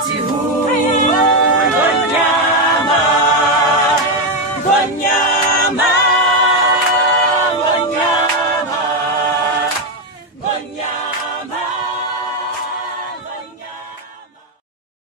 City Hall. Banyama, Banyama.